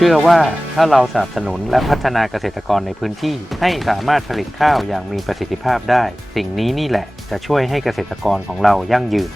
เชื่อว่าถ้าเราสนับสนุนและพัฒนาเกษตรกรในพื้นที่ ให้สามารถผลิตข้าวอย่างมีประสิทธิภาพได้ สิ่งนี้นี่แหละจะช่วยให้เกษตรกรของเรายั่งยืน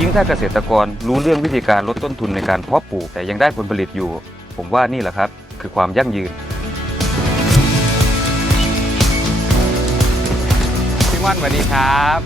ยิ่งถ้าเกษตรกรรู้เรื่องวิธีการลดต้นทุนในการเพาะปลูกแต่ยังได้ผลผลิตอยู่ ผมว่านี่แหละครับ คือความยั่งยืนพี่ว่านสวัสดีครับ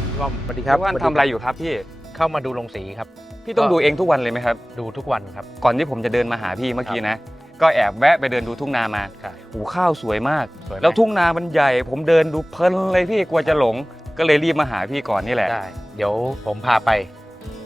สวัสดีครับพี่ว่านทำอะไรอยู่ครับพี่เข้ามาดูลงสีครับ พี่ต้องก็ดูเองทุกวันเลยไหมครับ ดูทุกวันครับ ก่อนที่ผมจะเดินมาหาพี่เมื่อกี้นะ ก็แอบแวะไปเดินดูทุ่งนามาครับหูข้าวสวยมาก สวยไหม แล้วทุ่งนามันใหญ่ ผมเดินดูเพลินเลยพี่กลัวจะหลง ก็เลยรีบมาหาพี่ก่อนนี่แหละ ได้ เดี๋ยวผมพาไป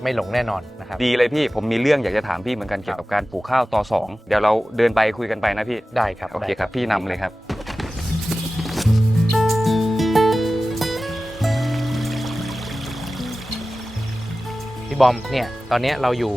ไม่หลงแน่นอนนะครับ ดีเลยพี่ ผมมีเรื่องอยากจะถามพี่เหมือนกันเกี่ยวกับการปลูกข้าวต่อสองเดี๋ยวเราเดินไปคุยกันไปนะพี่ ได้ครับโอเคได้ครับ พี่นำเลยครับ พี่บอมเนี่ยตอนเนี้ยเราอยู่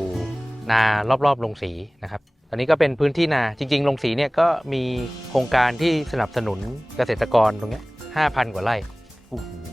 นารอบๆลงสีนะครับตอนนี้ก็เป็นพื้นที่นาจริงๆลงสีเนี่ยก็มีโครงการที่สนับสนุนเกษตรกรตรงเนี้ย5,000กว่าไร่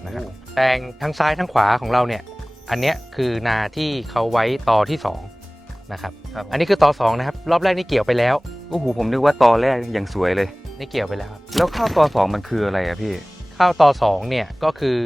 นะครับแปลงทั้งซ้ายทั้งขวาของเราเนี่ยอันเนี้ยคือนาที่เขาไว้ต่อที่2นะครับครับอันนี้คือต่อสองนะครับรอบแรกนี่เกี่ยวไปแล้วโอ้โหผมนึกว่าตอนแรกยังสวยเลยนี่เกี่ยวไปแล้วครับแล้วข้าวตอสองมันคืออะไรอะพี่ ข้าวตอสองเนี่ยก็คือ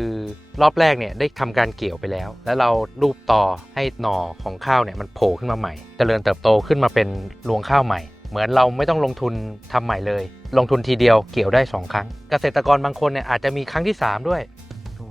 รอบแรกเนี่ยได้ทำการเกี่ยวไปแล้ว แล้วเรารูปตอให้หน่อของข้าวเนี่ยมันโผล่ขึ้นมาใหม่เจริญเติบโตขึ้นมาเป็นรวงข้าวใหม่ เหมือนเราไม่ต้องลงทุนทำใหม่เลย ลงทุนทีเดียวเกี่ยวได้ 2 ครั้ง เกษตรกรบางคนเนี่ยอาจจะมีครั้งที่ 3 ด้วย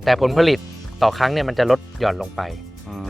แต่ผลผลิตต่อครั้งเนี่ยมันจะลดหย่อนลงไป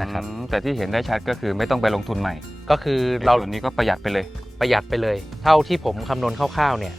นะครับอืมแต่ที่เห็นได้ชัดก็คือไม่ต้องไปลงทุนใหม่ ก็คือเราเราส่วนนี้ก็ประหยัดไปเลย ประหยัดไปเลย เท่าที่ผมคำนวณคร่าวๆเนี่ย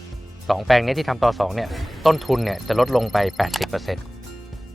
สองแปลงเนี้ที่ทำต่อสองเนี่ยต้นทุนเนี่ยจะลดลงไป 80%น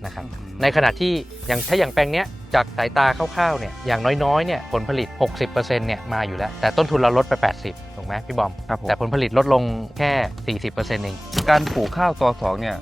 ะครับในขณะที่อย่างถ้าอย่างแปลงเนี้ยจากสายตาคร่าวๆเนี่ยอย่างน้อยๆเนี่ยผลผลิต 60%เนี่ยมาอยู่แล้ว แต่ต้นทุนเราลดไป 80ถูกไหมพี่บอมครับผมแต่ผลผลิตลดลงแค่ 40%เองการปลูกข้าวตอสองเนี่ย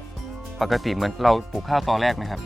ปกติเหมือนเราปลูกข้าวตอแรกไหมครับ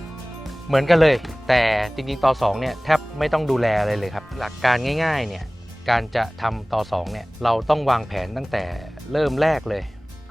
เหมือนกันเลย แต่จริงๆต่อ2เนี่ยแทบไม่ต้องดูแลอะไรเลยครับ หลักการง่ายๆเนี่ยการจะทำต่อ2เนี่ยเราต้องวางแผนตั้งแต่เริ่มแรกเลย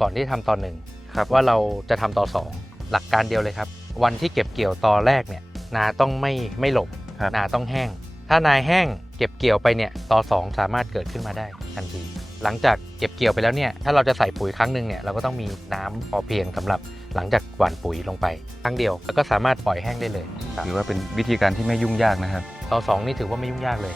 ก่อนที่ทำตอนหนึ่งครับว่าเราจะทำต่อ 2 หลักการเดียวเลยครับ วันที่เก็บเกี่ยวตอแรกเนี่ยนาต้องไม่ไม่หลบครับนาต้องแห้ง ถ้านายแห้งเก็บเกี่ยวไปเนี่ยตอ2 สามารถเกิดขึ้นมาได้ทันที หลังจากเก็บเกี่ยวไปแล้วเนี่ยถ้าเราจะใส่ปุ๋ยครั้งหนึ่งเนี่ยเราก็ต้องมีน้ำพอเพียงสำหรับหลังจากหว่านปุ๋ยลงไป ครั้งเดียวแล้วก็สามารถปล่อยแห้งได้เลยครับถือว่าเป็นวิธีการที่ไม่ยุ่งยากนะครับตอ2นี่ถือว่าไม่ยุ่งยากเลย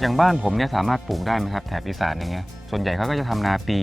อย่างบ้านผมเนี่ยสามารถปลูกได้ไหมครับแถบอีสานอย่างเงี้ยส่วนใหญ่เขาก็จะทำนาปี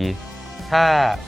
ถ้า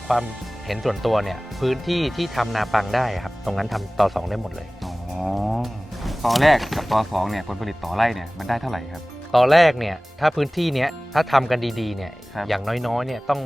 ความเห็นส่วนตัวเนี่ยพื้นที่ที่ทำนาปังได้ครับตรงนั้นทำต่อ2ได้หมดเลยอ๋อตอแรกกับตอสองเนี่ยผลผลิตต่อไร่เนี่ยมันได้เท่าไหร่ครับตอนแรกเนี่ยถ้าพื้นที่เนี้ยถ้าทำกันดีๆเนี่ยครับอย่างน้อยๆเนี่ยต้อง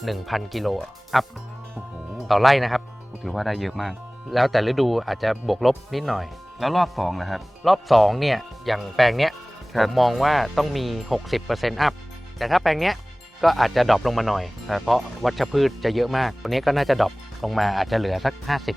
1,000 กิโลอัพโอ้โหต่อไร่นะครับถือว่าได้เยอะมาก แล้วแต่ฤดูอาจจะบวกลบนิดหน่อย แล้วรอบสองนะครับ รอบ2เนี่ยอย่างแปลงเนี้ยคผรับมมองว่าต้องมี 60%อัพแต่ถ้าแปลงเนี้ย ก็อาจจะดรอปลงมาหน่อยครับเพราะวัชพืชจะเยอะมาก ตัวนี้ก็น่าจะดรอปลงมาอาจจะเหลือสัก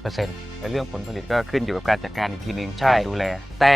50%และเรื่องผลผลิตก็ขึ้นอยู่กับการจัดการอีกทีนึงใช่การดูแล แต่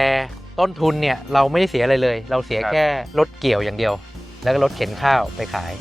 ต้นทุนเนี่ยเราไม่ได้เสียอะไรเลย เราเสียครับแค่รถเกี่ยวอย่างเดียว แล้วก็รถเข็นข้าวไปขาย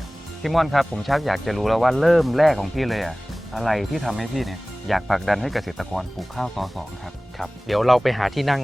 พี่ม่อนครับผมชักอยากจะรู้แล้วว่าเริ่มแรกของพี่เลยอะอะไรที่ทำให้พี่เนี่ยอยากผลักดันให้เกษตรกรปลูกข้าวต่อสองครับครับ เดี๋ยวเราไปหาที่นั่ง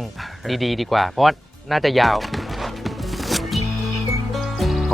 ดีๆ ดีกว่า เพราะว่าน่าจะยาวพ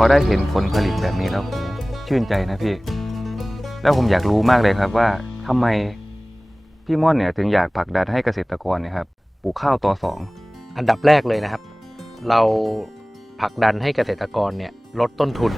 อได้เห็นผลผลิตแบบนี้แล้วโหชื่นใจนะพี่ แล้วผมอยากรู้มากเลยครับว่าทำไมพี่ม่อนเนี่ยถึงอยากผลักดันให้เกษตรกรเนยครับปลูกข้าวต่อสองอันดับแรกเลยนะครับ เราผลักดันให้เกษตรกรเนี่ยลดต้นทุน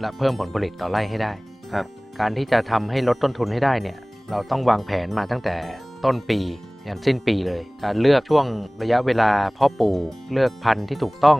และเพิ่มผลผลิตต่อไร่ให้ได้ครับ การที่จะทำให้ลดต้นทุนให้ได้เนี่ย เราต้องวางแผนมาตั้งแต่ต้นปียันสิ้นปีเลยการเลือกช่วงระยะเวลาเพาะปลูกเลือกพันธุ์ที่ถูกต้อง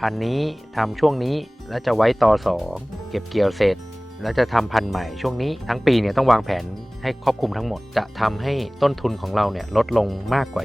พันธุ์นี้ทำช่วงนี้แล้วจะไว้ต่อสองเก็บเกี่ยวเสร็จ แล้วจะทำพันธุ์ใหม่ช่วงนี้ทั้งปีเนี่ยต้องวางแผนให้ครอบคลุมทั้งหมด จะทำให้ต้นทุนของเราเนี่ยลดลงมากกว่า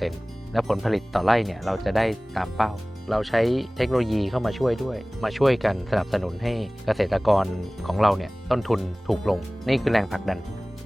20%และผลผลิตต่อไร่เนี่ยเราจะได้ตามเป้า เราใช้เทคโนโลยีเข้ามาช่วยด้วย มาช่วยกันสนับสนุนให้เกษตรกรของเราเนี่ยต้นทุนถูกลง นี่คือแรงผลักดัน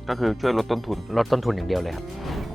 ก็คือช่วยลดต้นทุนลดต้นทุนอย่างเดียวเลยครับ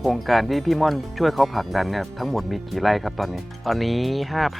โครงการที่พี่ม่อนช่วยเขาผลักดันเนี่ยทั้งหมดมีกี่ไร่ครับตอนนี้ ตอนนี้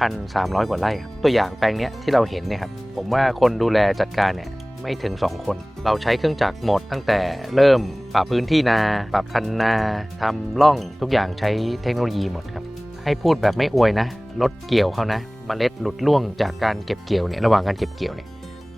5,300 กว่าไร่ครับตัวอย่างแปลงเนี้ยที่เราเห็นเนี่ยครับผมว่าคนดูแลจัดการเนี่ยไม่ถึง 2 คน เราใช้เครื่องจักรหมดตั้งแต่เริ่มปรับพื้นที่นา ปรับคันนาทำร่องทุกอย่างใช้เทคโนโลยีหมดครับ ให้พูดแบบไม่อวยนะรถเกี่ยวเขานะเมล็ดหลุดร่วงจากการเก็บเกี่ยวเนี่ยระหว่างการเก็บเกี่ยวเนี่ย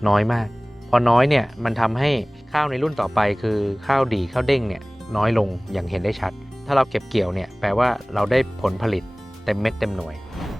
น้อยมาก พอน้อยเนี่ยมันทำให้ข้าวในรุ่นต่อไปคือข้าวดีข้าวเด้งเนี่ยน้อยลงอย่างเห็นได้ชัด ถ้าเราเก็บเกี่ยวเนี่ยแปลว่าเราได้ผลผลิตเต็มเม็ดเต็มหน่วย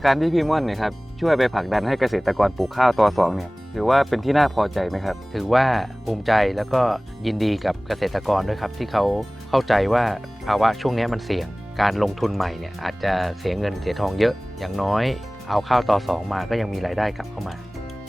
การที่พี่ม่อนเนี่ยครับช่วยไปผลักดันให้เกษตรกรปลูกข้าวต่อสองเนี่ยถือว่าเป็นที่น่าพอใจไหมครับ ถือว่าภูมิใจแล้วก็ยินดีกับเกษตรกรด้วยครับ ที่เขาเข้าใจว่าภาวะช่วงนี้มันเสี่ยง การลงทุนใหม่เนี่ยอาจจะเสียเงินเสียทองเยอะอย่างน้อย เอาข้าวต่อสองมาก็ยังมีรายได้กลับเข้ามา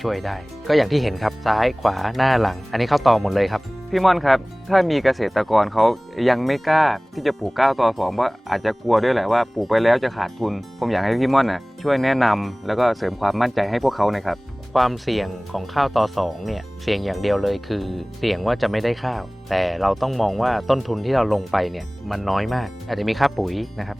ช่วยได้ ก็อย่างที่เห็นครับซ้ายขวาหน้าหลัง อันนี้ข้าวตอหมดเลยครับ พี่ม่อนครับ ถ้ามีเกษตรกรเขายังไม่กล้าที่จะปลูกก้าวต่อสองว่าอาจจะกลัวด้วยแหละว่าปลูกไปแล้วจะขาดทุน ผมอยากให้พี่ม่อนน่ะช่วยแนะนำแล้วก็เสริมความมั่นใจให้พวกเขาหน่อยครับความเสี่ยงของข้าวต่อสองเนี่ยเสี่ยงอย่างเดียวเลยคือ เสี่ยงว่าจะไม่ได้ข้าว แต่เราต้องมองว่าต้นทุนที่เราลงไปเนี่ยมันน้อยมาก อาจจะมีค่าปุ๋ยนะครับ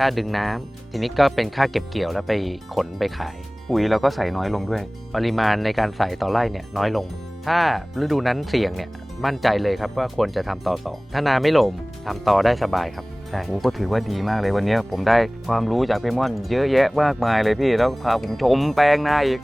ค่าดึงน้ำทีนี้ก็เป็นค่าเก็บเกี่ยวแล้วไปขนไปขาย ปุ๋ยเราก็ใส่น้อยลงด้วย ปริมาณในการใส่ต่อไร่เนี่ยน้อยลง ถ้าฤดูนั้นเสี่ยงเนี่ยมั่นใจเลยครับว่าควรจะทำต่อสองถ้านาไม่ลมทำต่อได้สบายครับใช่โอ้ก็ถือว่าดีมากเลยวันนี้ผมได้ความรู้จากพี่ม่อนเยอะแยะมากมายเลยพี่แล้วพาผมชมแปลงนาอีก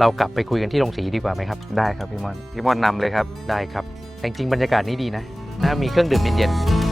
เรากลับไปคุยกันที่โรงสีดีกว่าไหมครับ ได้ครับพี่ม่อนพี่ม่อนนำเลยครับได้ครับแต่จริงๆบรรยากาศนี้ดีนะนะมีเครื่องดื่มเย็นๆ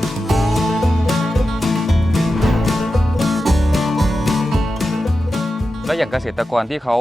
แล้วอย่างเกษตรกรที่เขา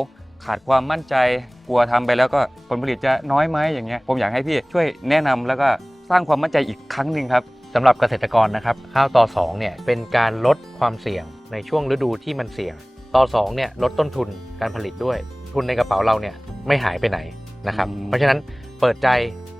ขาดความมั่นใจกลัวทำไปแล้วก็ผลผลิตจะน้อยไหมอย่างเงี้ยผมอยากให้พี่ช่วยแนะนำแล้วก็สร้างความมั่นใจอีกครั้งหนึ่งครับสำหรับเกษตรกรนะครับข้าวต่อ2เนี่ยเป็นการลดความเสี่ยงในช่วงฤดูที่มันเสี่ยงต่อ2เนี่ยลดต้นทุนการผลิตด้วย ทุนในกระเป๋าเราเนี่ยไม่หายไปไหนนะครับอืมเพราะฉะนั้นเปิดใจ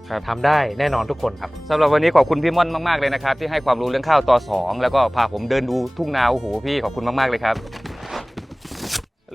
ครับทำได้แน่นอนทุกคนครับสำหรับวันนี้ขอบคุณพี่ม่อนมากๆเลยนะครับที่ให้ความรู้เรื่องข้าวต่อสองแล้วก็พาผมเดินดูทุ่งนาโอ้โหพี่ขอบคุณมากๆเลยครับ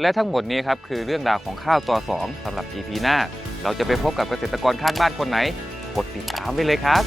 และทั้งหมดนี้ครับคือเรื่องราวของข้าวต่อสองสำหรับ EP หน้า เราจะไปพบกับเกษตรกรข้างบ้านคนไหน กดติดตามไว้เลยครับ